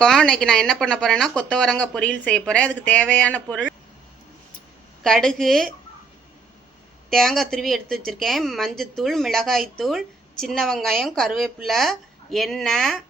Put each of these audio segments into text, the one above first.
வணக்கம். இன்னைக்கு நான் என்ன பண்ண போகிறேன்னா கொத்தவரங்காய் பொரியல் செய்ய போகிறேன் அதுக்கு தேவையான பொருள் கடுகு தேங்காய் துருவி எடுத்து வச்சுருக்கேன். மஞ்சத்தூள் மிளகாய்த்தூள் சின்ன வெங்காயம் கருவேப்பிலை எண்ணெய்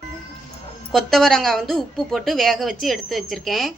கொத்தவரங்காய் வந்து உப்பு போட்டு வேக வச்சு எடுத்து வச்சுருக்கேன்.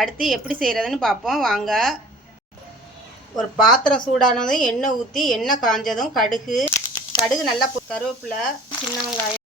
அடுத்து எப்படி செய்கிறதுன்னு பார்ப்போம். வாங்க. ஒரு பாத்திரம் சூடானதும் எண்ணெய் ஊற்றி எண்ணெய் காஞ்சதும் கடுகு கடுகு நல்லா கருவேப்பிலை சின்ன வெங்காயம்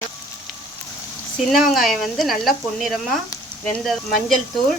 சின்ன வெங்காயம் வந்து நல்லா பொன்னிறமாக வெந்த மஞ்சள் தூள்.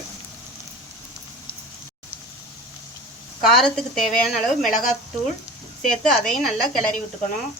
காரத்துக்கு தேவையான அளவு மிளகாத்தூள் சேர்த்து அதையும் நல்லா கிளறி விட்டுக்கணும்.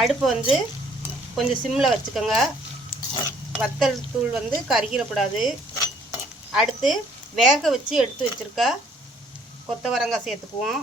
அடுப்பு வந்து கொஞ்சம் சிம்மில் வச்சுக்கோங்க. வத்தல் தூள் வந்து கருகிடக்கூடாது. அடுத்து வேக வச்சு எடுத்து வச்சுருக்க கொத்தவரங்காய் சேர்த்துக்குவோம்.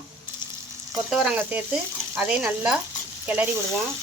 கொத்தவரங்காய் சேர்த்து அதையும் நல்லா கிளறி விடுவோம்.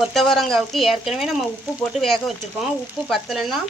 கொத்தவரங்காவுக்கு ஏற்கனவே நம்ம உப்பு போட்டு வேக வச்சுருக்கோம். உப்பு பத்தலைன்னா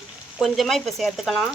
கொஞ்சமாக இப்போ சேர்த்துக்கலாம்.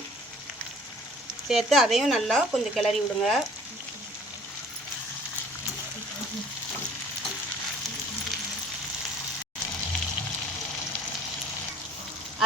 சேர்த்து அதையும் நல்லா கொஞ்சம் கிளறி விடுங்க.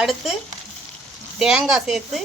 அடுத்து தேங்காய் சேர்த்து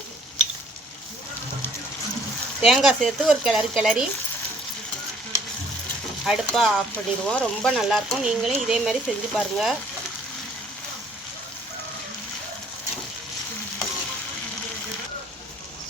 தேங்காய் சேர்த்து ஒரு கிளறி கிளறி அடுப்பை ஆஃப் பண்ணிடுவோம். ரொம்ப நல்லாயிருக்கும். நீங்களும் இதே மாதிரி செஞ்சு பாருங்கள்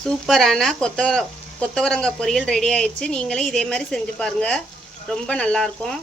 சூப்பரான கொத்தவர கொத்தவரங்காய் பொரியல் ரெடி ஆயிடுச்சு. நீங்களும் இதே மாதிரி செஞ்சு பாருங்கள் ரொம்ப நல்லாயிருக்கும்.